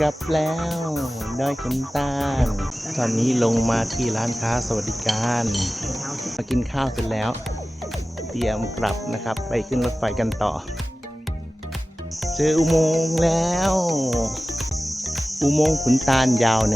กลับแล้วดอยขุนตาล ตอนนี้ลงมาที่ร้านค้าสวัสดิการ มากินข้าวเสร็จแล้ว เตรียมกลับนะครับ ไปขึ้นรถไฟกันต่อ เจออุโมงค์แล้ว อุโมงค์ขุนตาลยาว 1,606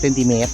เซนติเมตร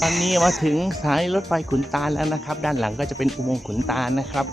ตอนนี้มาถึงสานีรถไฟขุนตาลแล้วนะครับ ด้านหลังก็จะเป็นอุโมงค์ขุนตาลนะครับ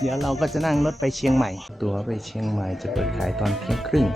เดี๋ยวเราก็จะนั่งรถไปเชียงใหม่ ตั๋วไปเชียงใหม่จะเปิดขายตอนเที่ยงครึ่ง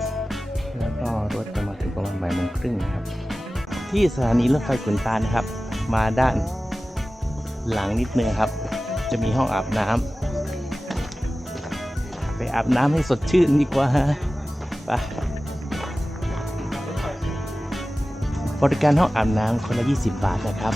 แล้วก็รถจะมาถึงประมาณบ่ายโมงครึ่งนะครับ ที่สถานีรถไฟขุนตาลนะครับ มาด้านหลังนิดนึงครับ จะมีห้องอาบน้ำไปอาบน้ำให้สดชื่นดีกว่าไปบริการห้องอาบน้ำคนละ 20 บาทนะครับ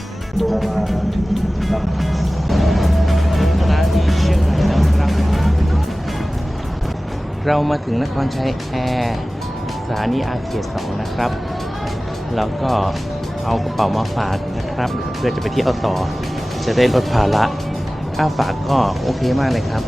เรามาถึงนครชัยแอร์สถานีอาเขตสองนะครับ แล้วก็เอากระเป๋ามาฝากนะครับ เพื่อจะไปเที่ยวต่อ จะได้ลดภาระค่าฝากก็โอเคมากเลยครับ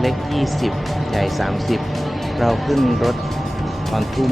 เล็ก 20 ใหญ่ 30 เราขึ้นรถตอนทุ่ม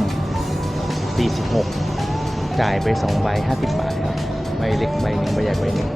46 จ่ายไป2ใบ50 บาทครับใบเล็กใบหนึ่งใบใหญ่ใบหนึ่ง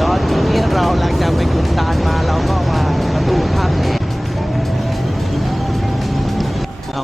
ตอนนี้เราหลังจาก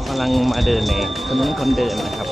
กำลังมาเดินในถนนคนเดินนะครับ